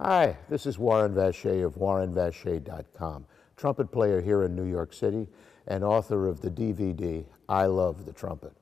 Hi, this is Warren Vache of warrenvache.com, trumpet player here in New York City and author of the DVD, I Love the Trumpet.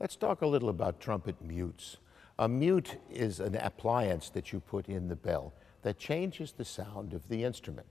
Let's talk a little about trumpet mutes. A mute is an appliance that you put in the bell that changes the sound of the instrument.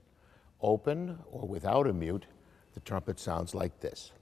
Open or without a mute, the trumpet sounds like this.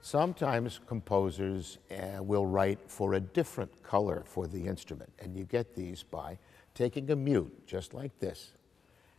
Sometimes composers uh, will write for a different color for the instrument, and you get these by taking a mute, just like this,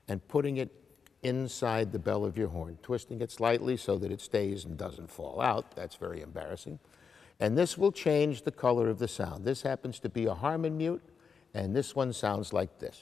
and putting it inside the bell of your horn, twisting it slightly so that it stays and doesn't fall out. That's very embarrassing. And this will change the color of the sound. This happens to be a Harmon mute, and this one sounds like this.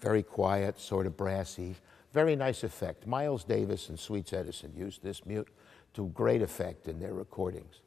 Very quiet, sort of brassy. Very nice effect. Miles Davis and Sweets Edison used this mute to great effect in their recordings.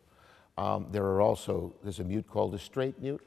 Um, there are also, there's a mute called a straight mute,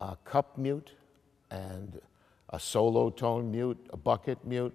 a cup mute, and a solo tone mute, a bucket mute.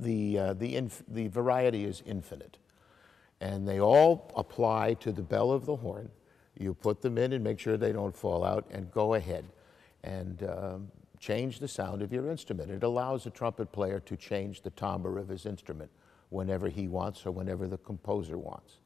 The, uh, the, the variety is infinite. And they all apply to the bell of the horn. You put them in and make sure they don't fall out and go ahead. And um, change the sound of your instrument. It allows a trumpet player to change the timbre of his instrument whenever he wants or whenever the composer wants.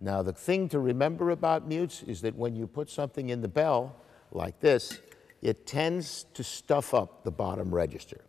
Now, the thing to remember about mutes is that when you put something in the bell, like this, it tends to stuff up the bottom register.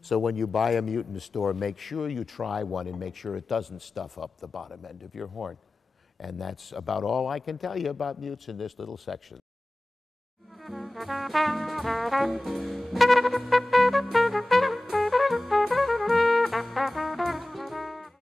So when you buy a mute in the store, make sure you try one and make sure it doesn't stuff up the bottom end of your horn. And that's about all I can tell you about mutes in this little section. Thank you.